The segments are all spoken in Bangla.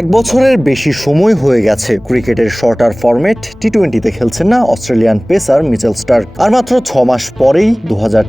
এক বছরের বেশি সময় হয়ে গেছে ক্রিকেটের শর্টার ফরম্যাট টি টোয়েন্টিতে খেলছেন না অস্ট্রেলিয়ান পেসার মিচেল স্টার্ক। আর মাত্র ছ মাস পরেই দু হাজার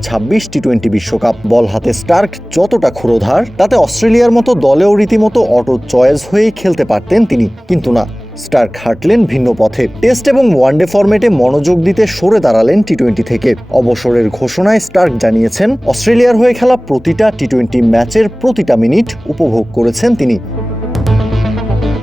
টি টোয়েন্টি বিশ্বকাপ বল হাতে স্টার্ক যতটা ক্ষুরোধার তাতে অস্ট্রেলিয়ার মতো দলেও রীতিমতো অটো চয়েস হয়েই খেলতে পারতেন তিনি। কিন্তু না, স্টার্ক হাঁটলেন ভিন্ন পথে। টেস্ট এবং ওয়ানডে ফরম্যাটে মনোযোগ দিতে সরে দাঁড়ালেন টি টোয়েন্টি থেকে। অবসরের ঘোষণায় স্টার্ক জানিয়েছেন, অস্ট্রেলিয়ার হয়ে খেলা প্রতিটা টি টোয়েন্টি ম্যাচের প্রতিটা মিনিট উপভোগ করেছেন তিনি।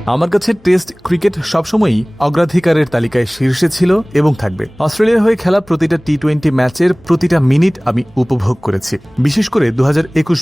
আমার কাছে টেস্ট ক্রিকেট সবসময়ই অগ্রাধিকারের তালিকায় শীর্ষে ছিল এবং থাকবে। অস্ট্রেলিয়ার হয়ে খেলা প্রতিটা টি টোয়েন্টি ম্যাচের প্রতিটা মিনিট আমি উপভোগ করেছি। বিশেষ করে দু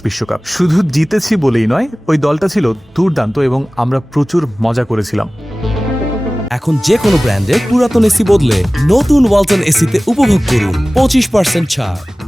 বিশ্বকাপ। শুধু জিতেছি বলেই নয়, ওই দলটা ছিল দুর্দান্ত এবং আমরা প্রচুর মজা করেছিলাম। এখন যে কোনো ব্র্যান্ডের পুরাতন এসি বদলে নতুন ওয়ালটন এসিতে উপভোগ করুন পঁচিশ পার্সেন্ট ছাড়।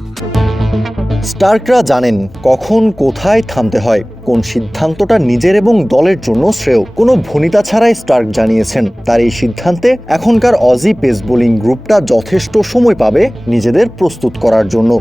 স্টার্করা জানেন কখন কোথায় থামতে হয়, কোন সিদ্ধান্তটা নিজের এবং দলের জন্য শ্রেয়। কোনো ভনিতা ছাড়াই স্টার্ক জানিয়েছেন, তার এই সিদ্ধান্তে এখনকার অজি পেস বোলিং গ্রুপটা যথেষ্ট সময় পাবে নিজেদের প্রস্তুত করার জন্য।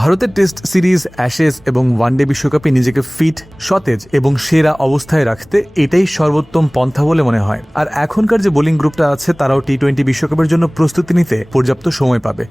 ভারতের টেস্ট সিরিজ, অ্যাশেজ এবং ওয়ানডে বিশ্বকাপে নিজেকে ফিট, সতেজ এবং সেরা অবস্থায় রাখতে এটাই সর্বোত্তম পন্থা বলে মনে হয়। আর এখনকার যে বোলিং গ্রুপটা আছে, তারাও টি টোয়েন্টি বিশ্বকাপের জন্য প্রস্তুতি নিতে পর্যাপ্ত সময় পাবে।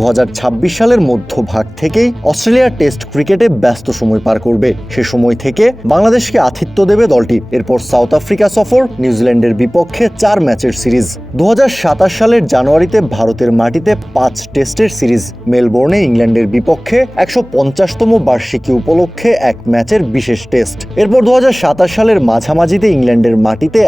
দু হাজার ছাব্বিশ সালের মধ্যভাগ থেকেই অস্ট্রেলিয়ার টেস্ট ক্রিকেটে ব্যস্ত সময় পার করবে। সে সময় থেকে বাংলাদেশকে আতিথ্য দেবে দলটি। এরপর সাউথ আফ্রিকা সফর, নিউজিল্যান্ডের বিপক্ষে চার ম্যাচের সিরিজ। দু হাজার সাতাশ সালের জানুয়ারিতে ভারতের মাটিতে পাঁচ টেস্টের সিরিজ। মেলবোর্নে ইংল্যান্ডের বিপক্ষে একশো পঞ্চাশতম বার্ষিকী উপলক্ষে এক ম্যাচের বিশেষ টেস্ট। এরপর দু হাজার সাতাশ সালের মাঝামাঝিতে ইংল্যান্ডের মাটিতে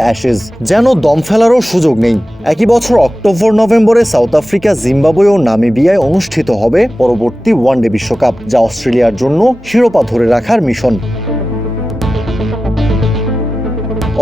অ্যাশেজ। যেন দম ফেলারও সুযোগ নেই। একই বছর অক্টোবর নভেম্বরে সাউথ আফ্রিকা জিম্বাবুয়ে ও নামিবিয়ায় অনুষ্ঠিত হবে পরবর্তী ওয়ানডে বিশ্বকাপ, যা অস্ট্রেলিয়ার জন্য শিরোপা ধরে রাখার মিশন।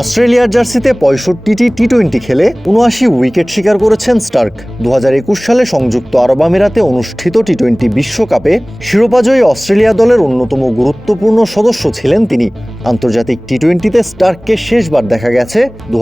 অস্ট্রেলিয়ার জার্সিতে পঁয়ষট্টিটি টি টোয়েন্টি খেলে উনআশি উইকেট শিকার করেছেন স্টার্ক। দুহাজার একুশ সালে সংযুক্ত আরব আমিরাতে অনুষ্ঠিত টি টোয়েন্টি বিশ্বকাপে শিরোপাজয়ী অস্ট্রেলিয়া দলের অন্যতম গুরুত্বপূর্ণ সদস্য ছিলেন তিনি। আন্তর্জাতিক টি টোয়েন্টিতে স্টার্ককে শেষবার দেখা গেছে দু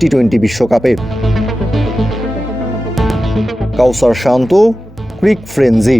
টি টোয়েন্টি বিশ্বকাপে। কাউসার শান্ত ক্রিক ফ্রেঞ্জি